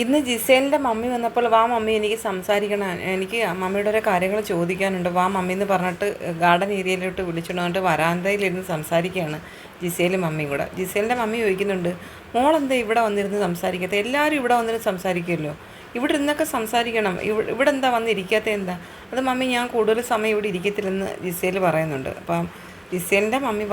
ഇന്ന് ജിസേലിന്റെ മമ്മി വന്നപ്പോൾ വാ മമ്മി എനിക്ക് സംസാരിക്കണം. എനിക്ക് മമ്മിയുടെ ഓരോ കാര്യങ്ങൾ ചോദിക്കാനുണ്ട്. വാ മമ്മി എന്ന് പറഞ്ഞിട്ട് ഗാർഡൻ ഏരിയയിലോട്ട് വിളിച്ചുകൊണ്ട് വരാന്തയിലിരുന്ന് സംസാരിക്കുകയാണ് ജിസേലും മമ്മിയും കൂടെ. ജിസേലിന്റെ മമ്മി ചോദിക്കുന്നുണ്ട് മോളെന്താ ഇവിടെ വന്നിരുന്ന് സംസാരിക്കാത്ത? എല്ലാവരും ഇവിടെ വന്നിരുന്ന് സംസാരിക്കുമല്ലോ ഇവിടെ ഇരുന്നൊക്കെ സംസാരിക്കണം. ഇവിടെ ഇവിടെ എന്താ വന്നിരിക്കാത്ത എന്താ? അത് മമ്മി ഞാൻ കൂടുതൽ സമയം ഇവിടെ ഇരിക്കത്തില്ലെന്ന് ജിസേൽ പറയുന്നുണ്ട്. അപ്പം ജിസേലിന്റെ മമ്മി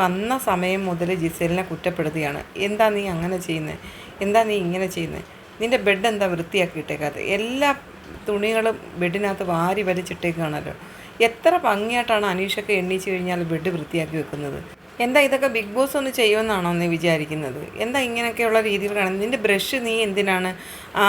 വന്ന സമയം മുതൽ ജിസേലിനെ കുറ്റപ്പെടുത്തുകയാണ്. എന്താ നീ അങ്ങനെ ചെയ്യുന്നത് എന്താ നീ ഇങ്ങനെ ചെയ്യുന്നത് നിന്റെ ബെഡ് എന്താ വൃത്തിയാക്കിയിട്ടേക്കാത്ത? എല്ലാ തുണികളും ബെഡിനകത്ത് വാരി വലിച്ചിട്ടേക്കാണല്ലോ. എത്ര ഭംഗിയായിട്ടാണ് അനീഷൊക്കെ എണ്ണീച്ച് കഴിഞ്ഞാൽ ബെഡ് വൃത്തിയാക്കി വെക്കുന്നത്? എന്താ ഇതൊക്കെ ബിഗ് ബോസ് ഒന്ന് ചെയ്യുമെന്നാണോ നീ വിചാരിക്കുന്നത്? എന്താ ഇങ്ങനെയൊക്കെയുള്ള രീതിയിൽ കാണുന്നത് നിന്റെ ബ്രഷ് നീ എന്തിനാണ് ആ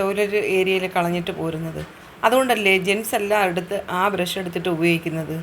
ടോയ്ലറ്റ് ഏരിയയിൽ കളഞ്ഞിട്ട് പോരുന്നത്? അതുകൊണ്ടല്ലേ ജെൻസ് എല്ലാം എടുത്ത് ആ ബ്രഷ് എടുത്തിട്ട് ഉപയോഗിക്കുന്നത്?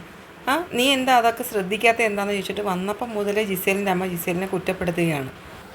ആ നീ എന്താ അതൊക്കെ ശ്രദ്ധിക്കാത്ത എന്താണെന്ന് ചോദിച്ചിട്ട് വന്നപ്പം മുതലേ ജിസേലിന്റെ അമ്മ ജിസേലിനെ കുറ്റപ്പെടുത്തുകയാണ്.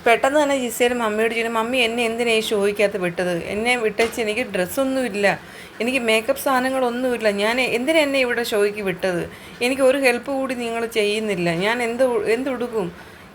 പെട്ടെന്ന് തന്നെ ജിസേൽ മമ്മിയോട് ചോദിച്ചു മമ്മി എന്നെ എന്തിനാ ഈ ഷോയ്ക്കകത്ത് വിട്ടത്? എന്നെ വിട്ടേച്ച് എനിക്ക് ഡ്രസ്സൊന്നുമില്ല. എനിക്ക് മേക്കപ്പ് സാധനങ്ങളൊന്നുമില്ല. ഞാൻ എന്തിനാ എന്നെ ഇവിടെ ഷോയ്ക്ക് വിട്ടത്? എനിക്ക് ഒരു ഹെൽപ്പ് കൂടി നിങ്ങൾ ചെയ്യുന്നില്ല. ഞാൻ എന്ത് എന്ത് എന്തുടുക്കും?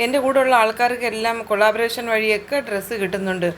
എന്റെ കൂടെ കൂടെയുള്ള ആൾക്കാർക്കെല്ലാം കൊളാബറേഷൻ വഴിയൊക്കെ ഡ്രസ്സ് കിട്ടുന്നുണ്ട്.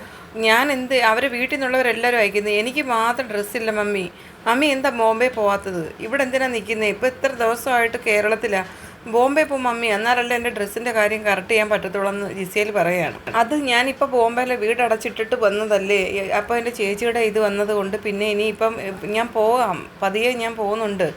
ഞാൻ എന്ത് അവരെ വീട്ടിൽ നിന്നുള്ളവരെല്ലാവരും അയക്കുന്നത് എനിക്ക് മാത്രം ഡ്രസ്സില്ല മമ്മി. മമ്മി എന്താ ബോംബെ പോവാത്തത്? ഇവിടെ എന്തിനാണ് നിൽക്കുന്നത് ഇപ്പോൾ ഇത്ര ദിവസമായിട്ട് കേരളത്തിലാണ് ബോംബെ പോ മമ്മി എന്നാലല്ലേ എന്റെ ഡ്രസ്സിന്റെ കാര്യം കറക്റ്റ് ചെയ്യാൻ പറ്റത്തുള്ളൂ എന്ന് ജിസയിൽ പറയുകയാണ് അത് ഞാനിപ്പോൾ ബോംബെയിലെ വീട് അടച്ചിട്ടിട്ട് വന്നതല്ലേ? അപ്പോൾ എന്റെ ചേച്ചിയുടെ ഇത് വന്നതുകൊണ്ട് പിന്നെ ഇനിയിപ്പം ഞാൻ പോകാം പതിയെ ഞാൻ പോകുന്നുണ്ട്.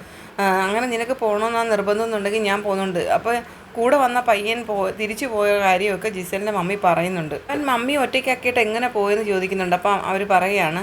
അങ്ങനെ നിനക്ക് പോകണമെന്നാ നിർബന്ധം എന്നുണ്ടെങ്കിൽ ഞാൻ പോകുന്നുണ്ട്. അപ്പോൾ കൂടെ വന്ന പയ്യൻ പോ തിരിച്ചു പോയ കാര്യമൊക്കെ ജിസലിന്റെ മമ്മി പറയുന്നുണ്ട്. മമ്മി ഒറ്റയ്ക്കാക്കിയിട്ട് എങ്ങനെ പോയെന്ന് ചോദിക്കുന്നുണ്ട്. അപ്പം അവർ പറയുകയാണ്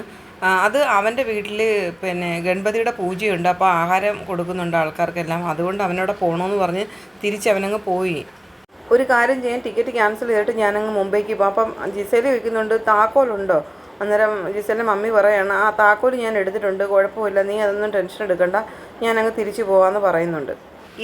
അത് അവന്റെ വീട്ടിൽ പിന്നെ ഗണപതിയുടെ പൂജയുണ്ട്. അപ്പോൾ ആഹാരം കൊടുക്കുന്നുണ്ട് ആൾക്കാർക്കെല്ലാം. അതുകൊണ്ട് അവനോട് പോകണമെന്ന് പറഞ്ഞ് തിരിച്ച് അവനങ്ങ് പോയി. ഒരു കാര്യം ചെയ്യാൻ ടിക്കറ്റ് ക്യാൻസൽ ചെയ്തിട്ട് ഞാനങ്ങ് മുംബൈക്ക് പോകും അപ്പം ജിസേൽ ചോദിക്കുന്നുണ്ട് താക്കോലുണ്ടോ? അന്നേരം ജിസേലിന്റെ മമ്മി പറയാണ് ആ താക്കോൽ ഞാൻ എടുത്തിട്ടുണ്ട് കുഴപ്പമില്ല നീ അതൊന്നും ടെൻഷൻ എടുക്കണ്ട. ഞാനങ്ങ് തിരിച്ചു പോകാമെന്ന് പറയുന്നുണ്ട്.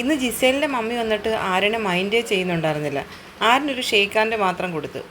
ഇന്ന് ജിസേലിന്റെ മമ്മി വന്നിട്ട് ആരനെ മൈൻഡേ ചെയ്യുന്നുണ്ടായിരുന്നില്ല. ആരിനൊരു ഷെയ്ഖാന്റെ മാത്രം കൊടുത്തു.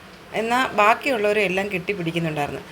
എന്നാൽ ബാക്കിയുള്ളവരെല്ലാം കെട്ടിപ്പിടിക്കുന്നുണ്ടായിരുന്നു.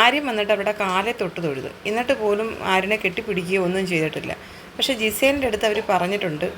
ആര്യം വന്നിട്ട് അവരുടെ കാലെ തൊട്ട് തൊഴുത്. എന്നിട്ട് പോലും ആരിനെ കെട്ടിപ്പിടിക്കുകയോ ഒന്നും ചെയ്തിട്ടില്ല. പക്ഷെ ജിസേലിന്റെ അടുത്ത് അവർ പറഞ്ഞിട്ടുണ്ട്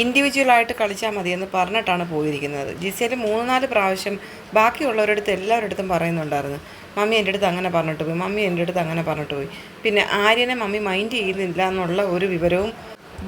ഇൻഡിവിജ്വലായിട്ട് കളിച്ചാൽ മതിയെന്ന് പറഞ്ഞിട്ടാണ് പോയിരിക്കുന്നത്. ജിസേൽ മൂന്ന് നാല് പ്രാവശ്യം ബാക്കിയുള്ളവരുടെ അടുത്ത് പറയുന്നുണ്ടായിരുന്നു. മമ്മി എന്റെ അടുത്ത് അങ്ങനെ പറഞ്ഞിട്ട് പോയി മമ്മി എന്റെ അടുത്ത് അങ്ങനെ പറഞ്ഞിട്ട് പോയി. പിന്നെ ആര്യനെ മമ്മി മൈൻഡ് ചെയ്യുന്നില്ല എന്നുള്ള ഒരു വിവരവും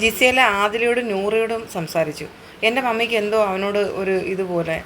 ജിസേല ആദിലയോടും നൂറയോടും സംസാരിച്ചു. എന്റെ മമ്മിക്ക് എന്തോ അവനോട് ഒരു ഇതുപോലെ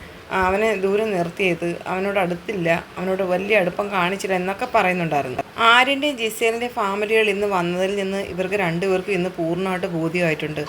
അവനെ ദൂരെ നിർത്തിയത് അവനോട് അടുത്തില്ല അവനോട് വലിയ അടുപ്പം കാണിച്ചില്ല എന്നൊക്കെ പറയുന്നുണ്ടായിരുന്നു. ആര്യന്റെയും ജിസേലിന്റെയും ഫാമിലികൾ ഇന്ന് വന്നതിൽ നിന്ന് ഇവർക്ക് രണ്ടുപേർക്കും ഇന്ന് പൂർണമായിട്ട് ബോധ്യമായിട്ടുണ്ട്.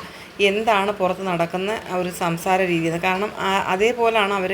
എന്താണ് പുറത്ത് നടക്കുന്ന ഒരു സംസാര രീതി കാരണം അതേപോലാണ് അവർ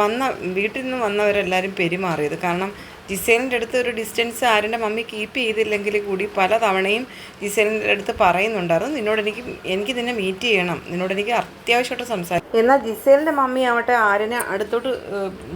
വന്ന വീട്ടിൽ നിന്ന് വന്നവരെല്ലാവരും പെരുമാറിയത്. കാരണം ജിസേലിന്റെ അടുത്ത് ഒരു ഡിസ്റ്റൻസ് ആര്യന്റെ മമ്മി കീപ്പ് ചെയ്തില്ലെങ്കിൽ കൂടി പല തവണയും ജിസേലിന്റെ അടുത്ത് പറയുന്നുണ്ടായിരുന്നു. നിന്നോട് എനിക്ക് എനിക്ക് നിന്നെ മീറ്റ് ചെയ്യണം. നിന്നോട് എനിക്ക് അത്യാവശ്യമായിട്ട് സംസാരിക്കും എന്നാൽ ജിസേലിന്റെ മമ്മി ആവട്ടെ ആര്യനെ അടുത്തോട്ട്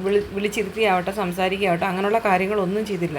വിളി വിളിച്ചിരുത്തിയാവട്ടെ സംസാരിക്കുകയാവട്ടെ അങ്ങനെയുള്ള കാര്യങ്ങളൊന്നും ചെയ്തില്ല.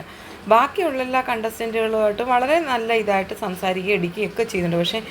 ബാക്കിയുള്ള എല്ലാ കണ്ടസ്റ്റന്റുകളുമായിട്ട് വളരെ നല്ല ഇതായിട്ട് സംസാരിക്കുകയും ഇടിക്കുകയൊക്കെ ചെയ്യുന്നുണ്ട് പക്ഷേ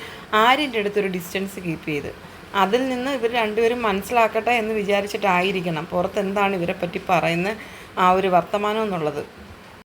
ആര്യന്റെ അടുത്തൊരു ഡിസ്റ്റൻസ് കീപ്പ് ചെയ്ത്. അതിൽ നിന്ന് ഇവർ രണ്ടുപേരും മനസ്സിലാക്കട്ടെ എന്ന് വിചാരിച്ചിട്ടായിരിക്കണം. പുറത്ത് എന്താണ് ഇവരെപ്പറ്റി പറയുന്നത്? പറയുന്ന ആ ഒരു വർത്തമാനം എന്നുള്ളത്.